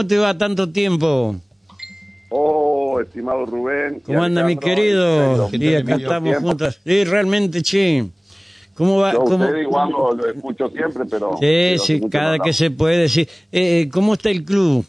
¿Cómo te va tanto tiempo? Oh, estimado Rubén. ¿Cómo anda mi querido? Y acá estamos juntos. Sí, realmente, sí. ¿Cómo va? Yo cómo... usted igual lo, lo escucho siempre, pero... Sí, pero sí, cada que se puede, sí. Eh, ¿Cómo está el club?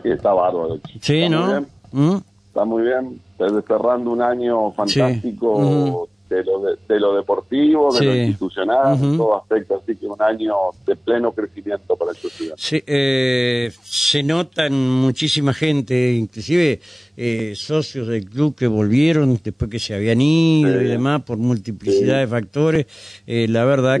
Sí, está bárbaro. Sí, Está muy ¿no? bien, ¿Mm? Está muy bien. Desde cerrando un año fantástico Ujú. De, lo de, de lo deportivo, de lo institucional, en todo aspecto. Así que un año de pleno crecimiento para el estudiante. Sí, eh, se notan muchísima gente, inclusive eh, socios del club que volvieron después que se habían ido Sí. y demás por multiplicidad de factores. Eh, la verdad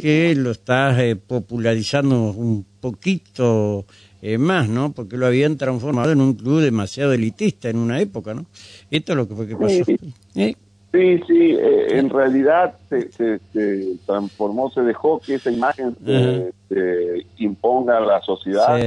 que lo estás eh, popularizando un poquito eh, más, ¿no? Porque lo habían transformado en un club demasiado elitista en una época, ¿no? Esto es lo que fue que pasó. Sí. ¿Eh? Sí, sí, eh, en realidad se, se, se transformó, se dejó que esa imagen se, se imponga a la sociedad.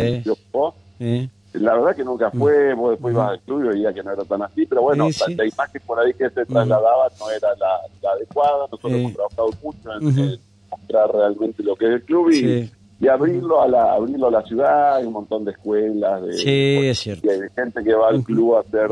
Sí. La verdad que nunca fue, vos después ibas al club y veías que no era tan así, pero bueno, Sí, sí. La, la imagen por ahí que se trasladaba no era la, la adecuada, nosotros Sí. hemos trabajado mucho en, mostrar realmente lo que es el club y, Sí. y abrirlo a la abrirlo a la ciudad, hay un montón de escuelas, de, Sí, es cierto. y hay gente que va al club a hacer,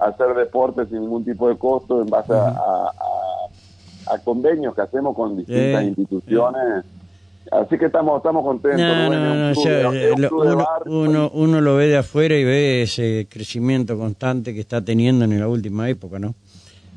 hacer deporte sin ningún tipo de costo en base a, a- a- a convenios que hacemos con distintas Sí. instituciones. Así que estamos estamos contentos. No, no, no, club lo- uno, uno, uno lo ve de afuera y ve ese crecimiento constante que está teniendo en la última época, ¿no?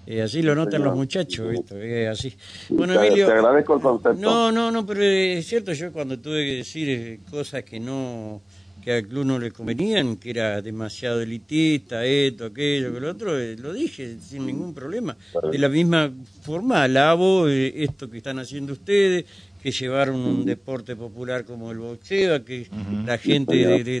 Eh, así lo notan los muchachos. Eh, así. Bueno, te, Emilio, te agradezco el concepto. no, no, no, pero es cierto, yo cuando tuve que decir eh, cosas que no que al club no le convenían, que era demasiado elitista, esto, aquello, que lo otro, eh, lo dije sin ningún problema. De la misma forma, alabo eh, esto que están haciendo ustedes, que llevaron un deporte popular como el boxeo, a que la gente de, de-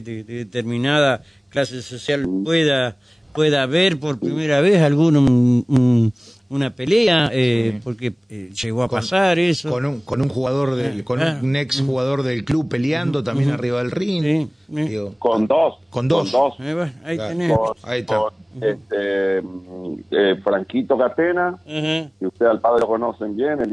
de- de determinada clase social pueda pueda ver por primera vez algún un- un- una pelea, eh, porque eh, llegó a Con- pasar eso. Con un, con un jugador del, con Ah. un ex jugador del club peleando también arriba del ring. Sí, sí. Digo, Con dos. Con dos. Eh, bueno, ahí Claro. tenés. Con, Ahí está. con, este, mm, eh, Franquito Catena, Ajá. que usted al padre lo conocen bien, el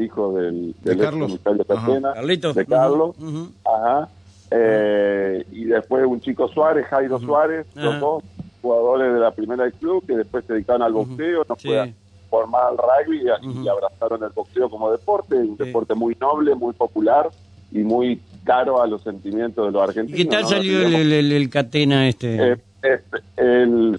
hijo del, ¿De del Carlos? Ajá. Catena, Carlitos. de Carlos. Ajá. Eh, y después un chico Suárez, Jairo Suárez, los dos jugadores de la primera del club que después se dedicaron al boxeo, no Sí. fue formar al rugby y, y abrazaron el boxeo como deporte, un Sí. deporte muy noble, muy popular y muy caro a los sentimientos de los ¿Y argentinos. qué tal ¿no? salió el, el, el- el catena este? Eh, eh, el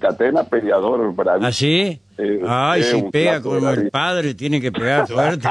Catena peleador bravísimo. ¿Ah, sí? Eh, Ay, eh, si pega como el padre, tiene que pegar fuerte.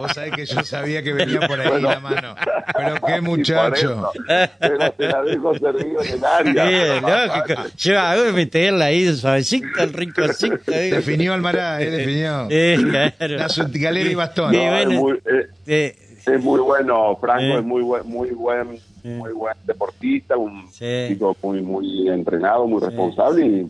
Vos sabés que yo sabía que venía por ahí Bueno. la mano. Pero qué muchacho. eso, Pero te la dejo servido en el área. Sí, lógico. Yo hago meterla ahí suavecita, el ricocito. ahí. Definió Almará, eh, definió. Sí, claro. La galera y bastón. No, es, bueno, muy, eh, eh, es muy bueno, Franco Eh. es muy buen, muy buen. Muy buen deportista, un Sí. chico muy, muy entrenado, muy Sí, responsable y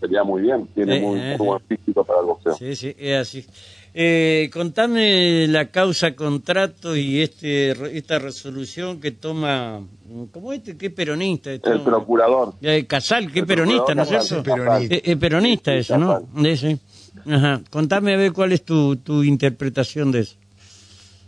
pelea muy bien, tiene Sí, muy, eh, muy buen físico para el boxeo. Sí, sí, es así. Eh, contame la causa contrato y este esta resolución que toma, ¿cómo este? ¿Qué peronista? Este, El no? procurador. Eh, Casal, ¿qué El peronista, ¿no es? Casal, peronista. Eh, eh, peronista Sí, eso, ¿no? Ese. Ajá. Contame a ver cuál es tu, tu interpretación de eso.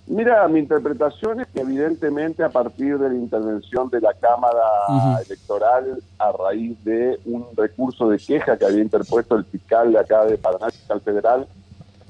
Mira, mi interpretación es que evidentemente a partir de la intervención de la Cámara. Electoral a raíz de un recurso de queja que había interpuesto el fiscal de acá de Paraná, fiscal federal,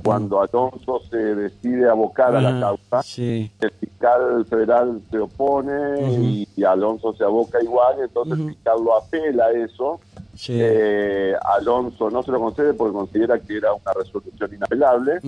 cuando Alonso se decide abocar a la causa, Sí. el fiscal federal se opone y, y Alonso se aboca igual, entonces el fiscal lo apela a eso. Sí. Eh, Alonso no se lo concede porque considera que era una resolución inapelable.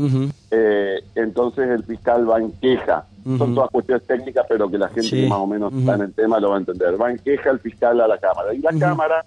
Eh, entonces el fiscal va en queja. Son todas cuestiones técnicas, pero que la gente Sí. que más o menos está en el tema lo va a entender. Va en queja el fiscal a la Cámara. Y la. Cámara,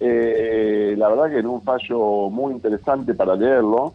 eh, la verdad que en un fallo muy interesante para leerlo,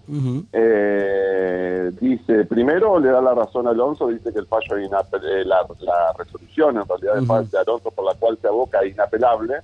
eh, dice, primero le da la razón a Alonso, dice que el fallo es inapelable, la, la resolución en realidad Ujú. fallo de Alonso por la cual se aboca es inapelable,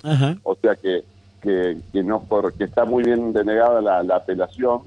o sea que, que, que no por, que está muy bien denegada la, la apelación,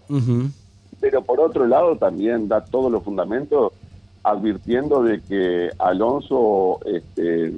pero por otro lado también da todos los fundamentos advirtiendo de que Alonso este,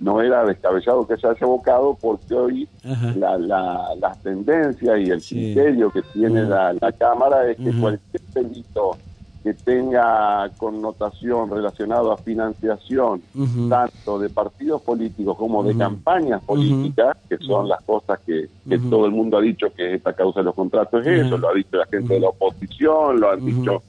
no era descabellado que se haya abocado porque hoy la, la, las tendencias y el Sí. criterio que tiene la, la Cámara es que cualquier delito que tenga connotación relacionado a financiación tanto de partidos políticos como de campañas políticas, que son las cosas que, que todo el mundo ha dicho que esta causa de los contratos es eso, lo ha dicho la gente de la oposición, lo han dicho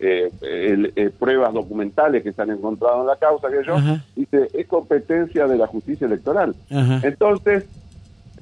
eh, el- eh, pruebas documentales que se han encontrado en la causa, que yo, dice, es competencia de la justicia electoral. Entonces,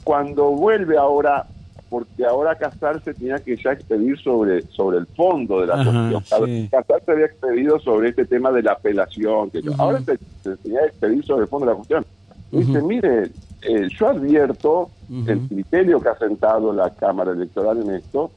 cuando vuelve ahora, porque ahora casarse tenía que ya expedir sobre, sobre el fondo de la Ajá, cuestión. sí. Casarse había expedido sobre este tema de la apelación, que Ujú. ahora se, se tenía que expedir sobre el fondo de la cuestión. Dice, mire, eh, yo advierto el criterio que ha sentado la Cámara Electoral en esto,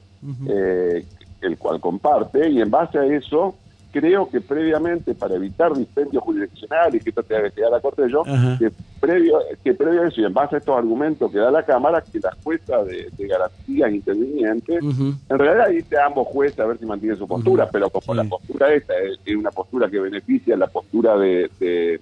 eh, el cual comparte, y en base a eso, creo que previamente, para evitar dispendios jurisdiccionales, que esto tenga que llegar a la Corte de yo, Ajá. que previo, que previo a eso, y en base a estos argumentos que da la Cámara, que la jueza de, de garantías intervinientes, en realidad dice a ambos jueces a ver si mantienen su postura, pero como Sí. la postura esta es, es una postura que beneficia la postura de, de,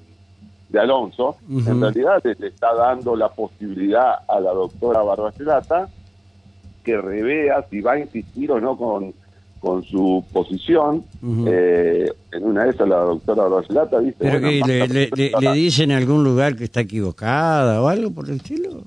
de Alonso, en realidad le, le está dando la posibilidad a la doctora Barbacelata que revea si va a insistir o no con, con su posición. Eh, en una de esas la doctora Barbacelata dice... ¿Pero bueno, que le, le, le- le dicen en algún lugar que está equivocada o algo por el estilo?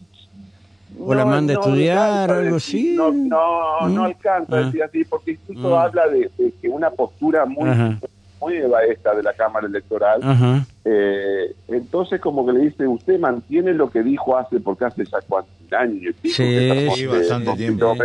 ¿O la No, manda a estudiar, a algo así? No, no, ¿Mm? no alcanza a Ah. decir así, porque incluso habla de, de que una postura muy Ajá. nueva esta de la Cámara Electoral. Ajá. Eh, entonces como que le dice, usted mantiene lo que dijo hace, porque hace ya cuántos años y pico Sí, que estamos, sí, bastante tiempo.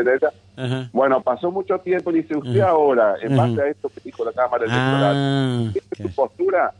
Bueno, pasó mucho tiempo y dice, usted Ajá. ahora, en Ajá. base a esto que dijo la Cámara Electoral, Ah, ¿esta es claro. su postura?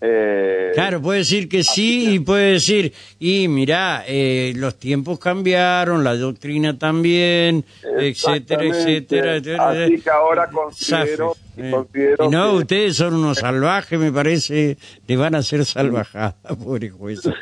Eh, Claro, puede decir que sí y puede decir, y mirá, eh, los tiempos cambiaron, la doctrina también, etcétera, etcétera, etcétera. Así que ahora considero, Zafes, eh. considero no, que- ustedes son unos salvajes, me parece, le van a hacer salvajada, pobre jueza.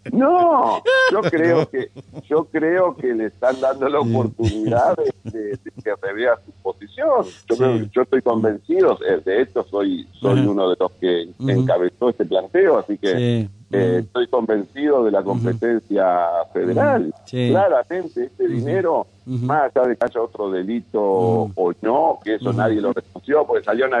No, yo creo que yo creo que le están dando la oportunidad de, de- de que revea su posición. Yo, Sí. creo- yo estoy convencido, eh, de esto soy soy uno de los que encabezó este planteo, así que Sí. Eh, estoy convencido de la competencia federal. Sí. Claramente este dinero, más allá de que haya otro delito o no, que eso nadie lo reconoció, porque salieron a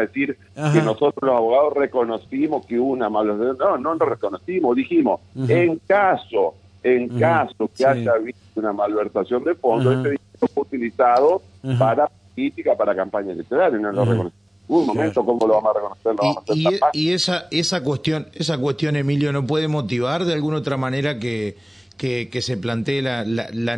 decir Ajá. que nosotros los abogados reconocimos que hubo una malversación. No, no lo reconocimos, dijimos, en caso, en caso que Sí. haya habido una malversación de fondos, ese dinero fue utilizado para política, para campaña electoral, y no lo reconocimos. Un momento, ¿cómo lo vamos a reconocer? Lo vamos a hacer Y, y- esa, esa cuestión, esa cuestión, Emilio, ¿no puede motivar de alguna otra manera que, que, que se plantee la, la- la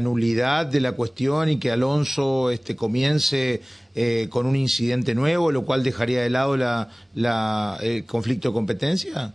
nulidad de la cuestión y que Alonso este, comience eh, con un incidente nuevo, lo cual dejaría de lado la, la, el conflicto de competencia?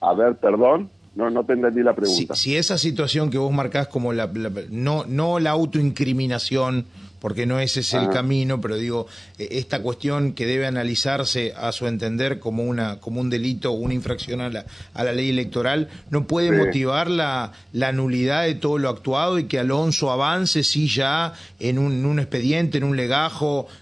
A ver, perdón, no, no te entendí la pregunta. si esa situación que vos marcás como la, la- no, no la autoincriminación, porque no ese es el Ajá. camino, pero digo, eh, esta cuestión que debe analizarse a su entender como una, como un delito o una infracción a la, a la ley electoral, no puede Sí. motivar la, la nulidad de todo lo actuado y que Alonso avance sí ya en un, en un expediente, en un legajo,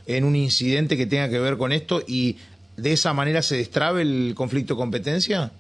en un incidente que tenga que ver con esto y de esa manera se destrabe el conflicto de competencia?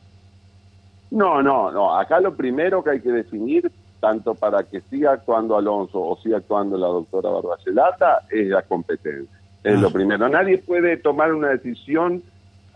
No, no, no. Acá lo primero que hay que definir, tanto para que siga actuando Alonso o siga actuando la doctora Barbacelata, es la competencia. Es Ah. lo primero. Nadie puede tomar una decisión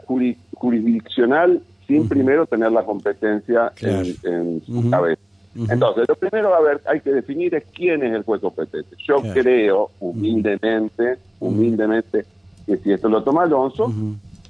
juri- jurisdiccional sin primero tener la competencia Claro. en, en su cabeza. Entonces, lo primero a ver, hay que definir es quién es el juez competente. Yo Claro. creo, humildemente, humildemente, que si esto lo toma Alonso,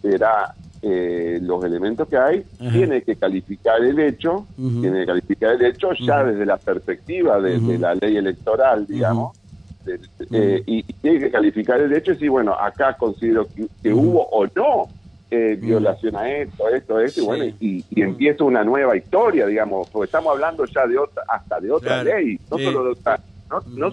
será eh, los elementos que hay, Ajá. tiene que calificar el hecho, tiene que calificar el hecho ya desde la perspectiva de, la ley electoral, digamos, de- eh, y, y tiene que calificar el hecho y decir, bueno, acá considero que, hubo o no eh, violación a esto, esto, esto, y bueno, y, y empieza una nueva historia, digamos, porque estamos hablando ya de otra, hasta de otra Claro. ley, no Sí. solo de otra, no, no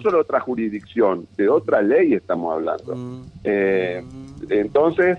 solo otra jurisdicción, de otra ley estamos hablando. Eh, entonces,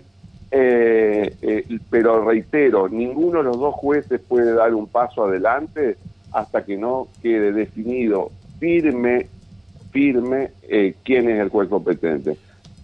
eh, eh, pero reitero, ninguno de los dos jueces puede dar un paso adelante hasta que no quede definido firme, firme eh, quién es el juez competente.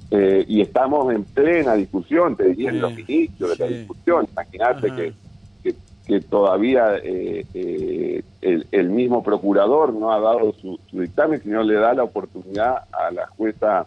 Eh, y estamos en plena discusión, te diría, en los inicios de la discusión. Imagínate que, que, que todavía el, el mismo procurador no ha dado su, su dictamen, sino le da la oportunidad a la jueza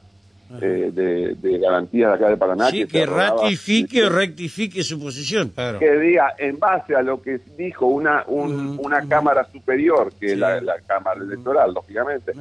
eh, de, de garantías de acá de Paraná. Sí, que ratifique o rectifique su posición. Claro. que diga en base a lo que dijo una un- Ujú, una ujú. cámara superior que Sí. es la, la cámara electoral lógicamente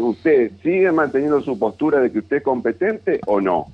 usted sigue manteniendo su postura de que usted es competente o no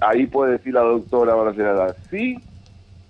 ahí puede decir la doctora Bracelada sí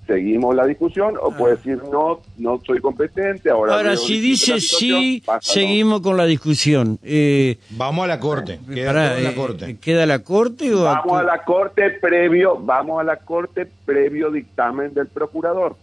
seguimos la discusión o Ah. puede decir no no soy competente ahora Ahora, si dice sí, pasa, ¿no? seguimos con la discusión. Eh, Vamos a la corte. Queda todo en la eh, corte. ¿Queda la corte o vamos a la corte previo vamos a la corte previo dictamen del procurador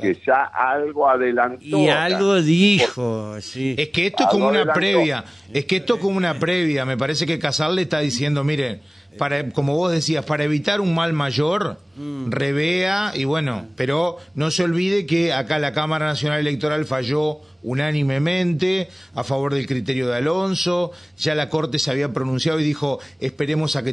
que ya algo adelantó Y acá. algo dijo, sí. Es que esto es como una adelantó. previa, es que esto es como una previa, me parece que Casal le está diciendo, miren, para, como vos decías, para evitar un mal mayor, Mm. revea y bueno, pero no se olvide que acá la Cámara Nacional Electoral falló unánimemente a favor del criterio de Alonso, ya la Corte se había pronunciado y dijo, esperemos a que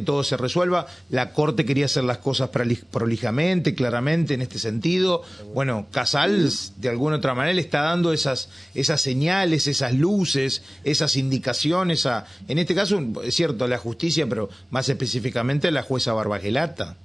todo se resuelva, la Corte quería hacer las cosas proli- prolijamente, claramente en este sentido, bueno, Casal de alguna otra manera le está dando esas, esas señales, esas luces, esas indicaciones a, en este caso, es cierto, a la justicia, pero más específicamente a la jueza Barbagelata.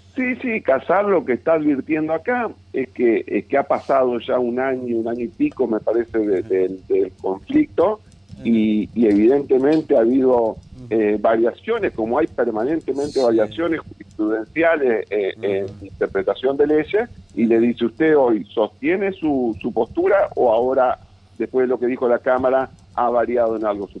Sí, sí, Casar lo que está advirtiendo acá es que, es que ha pasado ya un año, un año y pico, me parece, de- de- del conflicto y, y evidentemente ha habido eh, variaciones, como hay permanentemente variaciones jurisprudenciales eh, en interpretación de leyes, y le dice usted hoy, ¿sostiene su, su postura o ahora, después de lo que dijo la Cámara, ha variado en algo su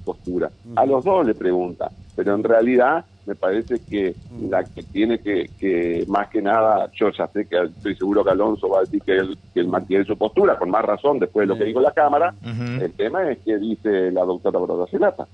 postura? A los dos le pregunta, pero en realidad me parece que la que tiene que, que más que nada, yo ya sé que estoy seguro que Alonso va a decir que él, que él mantiene su postura, con más razón después de lo que dijo la Cámara, el tema es que dice la doctora Brodacelata.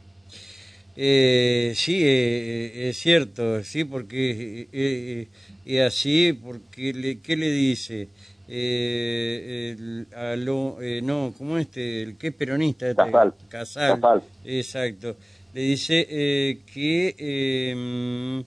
Eh, sí, eh, es cierto, sí, porque eh, eh, es así, porque le, ¿qué le dice? Eh, el, alo- eh, no, ¿cómo este? El que es peronista. Este, Casal. Casal. Casal. Exacto. Le dice eh, que eh, mm,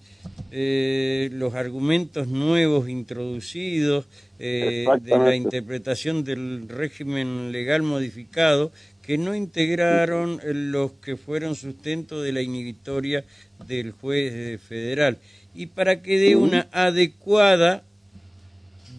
eh, los argumentos nuevos introducidos eh, de la interpretación del régimen legal modificado que no integraron los que fueron sustento de la inhibitoria del juez federal. Y para que dé una adecuada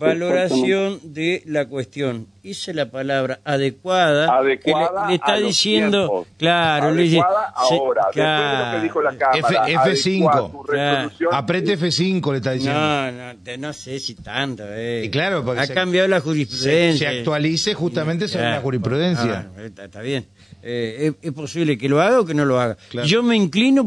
valoración de la cuestión. Hice la palabra adecuada, Adecuada le, le está a los diciendo, tiempos. claro, le dice, Adecuada se- ahora, después de lo claro. que dijo la Cámara, F- F5. adecua tu resolución. Aprete F5, le está diciendo. No, no, no sé si tanto. Eh. Y claro, porque ha se- cambiado la se, jurisprudencia. se actualice justamente sobre Claro. la jurisprudencia. Ah, está, está bien. Eh, es, es posible que lo haga o que no lo haga. Claro. Yo me inclino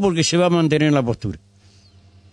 porque se va a mantener la postura.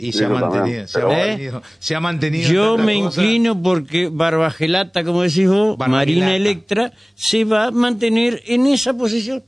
Y se ha mantenido, se ha mantenido, se ha mantenido Yo me inclino porque Barbagelata, como decís vos. Marina Electra, se va a mantener en esa posición.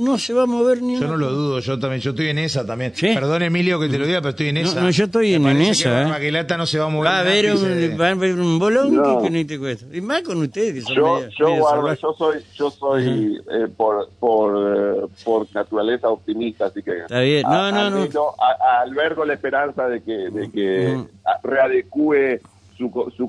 No se va a mover ni Yo una no lo dudo, yo también, yo estoy en esa también. ¿Sí? Perdón Emilio que te lo diga, pero estoy en No, esa. no, yo estoy en- en esa, que ¿eh? No se va a mover. Va a un haber un, de- va a haber un bolón No. que, ni te cuesta. Y más con ustedes que son Yo, yo, guardo, yo soy, yo soy eh, por, por, eh, por naturaleza optimista, así que Está bien. No, a- no, a- no. a- a- albergo la esperanza de que, de que readecue su, co- su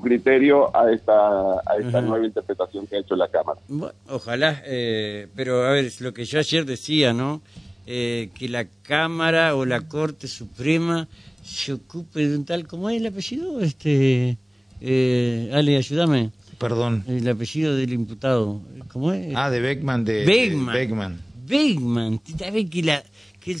criterio a esta, a esta nueva interpretación que ha hecho la Cámara. Bueno, ojalá, eh, pero a ver, es lo que yo ayer decía, ¿no? Eh, que la Cámara o la Corte Suprema se ocupe de un tal, ¿cómo es el apellido? Este, eh, Ale, ayúdame. Perdón. El apellido del imputado, ¿cómo es? Ah, de Beckman, de Beckman. de Beckman. Beckman, ¿sabes que, la, que el,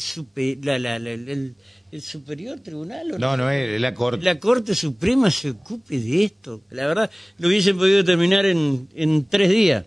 super- la, la- la- el, el superior tribunal o No, no es, es la corte. la Corte Suprema se ocupe de esto. La verdad, lo hubiesen podido terminar en, en tres días.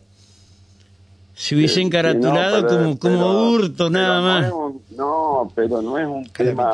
Se hubiese Sí, encaratulado no, pero- como, como pero- hurto, nada más. es un- No, pero no es un tema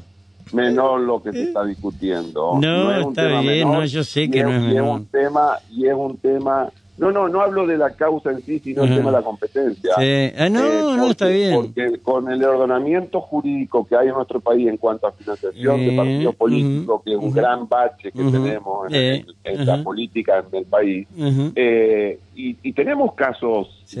menor lo que se está discutiendo. No, es un está tema bien, menor, no, yo sé y que no es menor. un tema y es un tema. No, no, no hablo de la causa en sí, sino el tema de la competencia. Sí. Ah, no, no, está bien. Porque con el ordenamiento jurídico que hay en nuestro país en cuanto a financiación Eh, de partidos políticos, que es un gran bache que tenemos en, Eh, en la política del país, Ujú. eh, y, y tenemos casos Sí.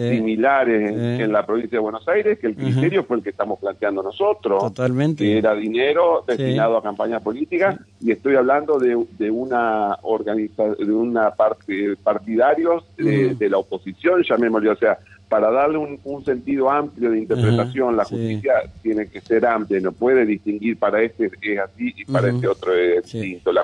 similares en, Sí. en la provincia de Buenos Aires, que el criterio fue el que estamos planteando nosotros, Totalmente. que era dinero Sí. destinado a campañas políticas, y estoy hablando de, de una organiza, de una parte partidarios de, la oposición, llamémosle, o sea, para darle un, un sentido amplio de interpretación, la justicia tiene que ser amplia, no puede distinguir para este es así y para este otro es distinto. La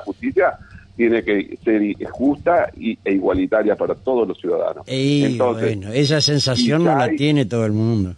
justicia tiene que ser justa y, e igualitaria para todos los ciudadanos. Y Entonces, bueno, esa sensación no la hay- tiene todo el mundo.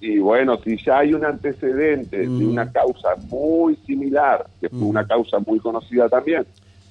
y bueno, si ya hay un antecedente de Mm. una causa muy similar, que fue Mm. una causa muy conocida también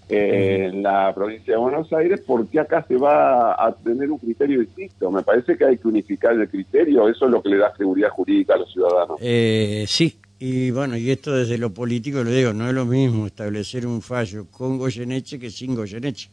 eh, en la provincia de Buenos Aires, ¿por qué acá se va a tener un criterio distinto? Me parece que hay que unificar el criterio, eso es lo que le da seguridad jurídica a los ciudadanos. Eh, sí, y bueno, y esto desde lo político lo digo, no es lo mismo establecer un fallo con Goyeneche que sin Goyeneche.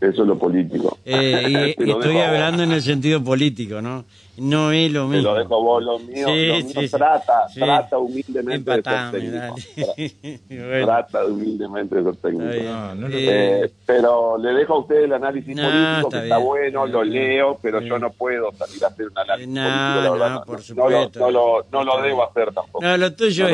Eso es lo político. Eh, y Te lo estoy hablando en el sentido político, ¿no? No es lo Te mismo. lo dejo vos, lo mío, Sí, lo sí, mío sí. trata, Sí. trata humildemente Empatame, de ser técnico. Bueno, Trata humildemente de ser técnico. No, no Eh, Eh, pero le dejo a usted el análisis No, político, está que está bien. bueno, lo leo, pero yo no puedo salir a hacer un análisis No, político, la verdad. no, por supuesto. No, lo, no, lo, no lo Está debo hacer tampoco. No, lo tuyo es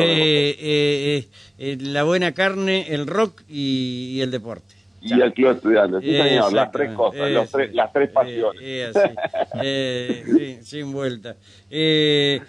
eh, eh, eh, la buena carne, el rock y, y el deporte. Y el club estudiante, sí señor, las tres cosas, los tres, las tres Eh, pasiones. eh, así. Eh, sí, sin vuelta. Eh,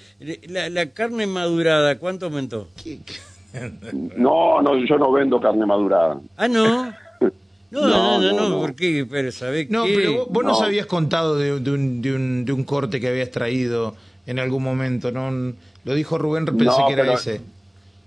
la, la carne madurada, ¿cuánto aumentó? No, no, yo no vendo carne madurada. Ah, no. No, no, no, No, no. ¿por qué? Pero, ¿sabés No, qué? pero vos, vos nos No. habías contado de, de un, de, un, de un corte que habías traído en algún momento, ¿no? Lo dijo Rubén, pensé No, que era pero- ese.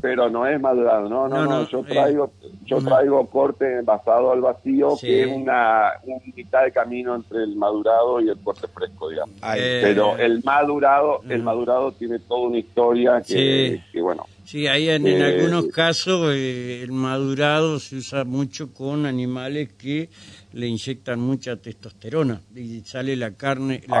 Pero no es madurado, no, no, No, no, no, yo eh, traigo, yo traigo corte envasado al vacío, Sí. que es una, una mitad de camino entre el madurado y el corte fresco, digamos. Ay, Eh, Pero el madurado, el madurado tiene toda una historia que, Sí. que, bueno, Sí, ahí en, en Eh, algunos casos eh, el madurado se usa mucho con animales que le inyectan mucha testosterona y sale la carne, la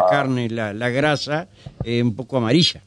Ah. carne, la, la grasa eh, un poco amarilla.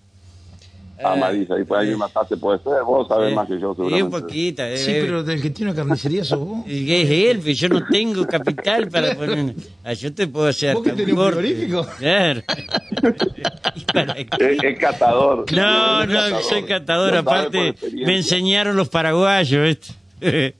Amarilla, y por ahí más se puede ser, vos sabés Eh, más que yo sí, un seguramente. poquito. eh, Sí, eh, pero del que tiene una carnicería sos vos. es él, pero yo no tengo capital para poner. Ah, yo te puedo hacer. ¿Vos que tenés un frigorífico? Claro. ¿Y para qué? Es, es catador. No, no, catador. soy catador. Aparte, me enseñaron los paraguayos. ¿viste?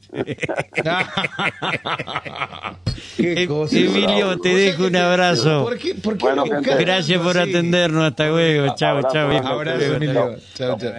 Qué cosa. Emilio, bravo. te dejo un abrazo. ¿Por qué, por qué Bueno, lo gente. buscás Gracias por así? atendernos. Hasta luego. Chao, Abrazo, chao. abrazo. Emilio. Chao, chao.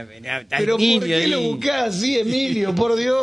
Está Pero ¿por qué lo buscás así, Emilio? Por Dios.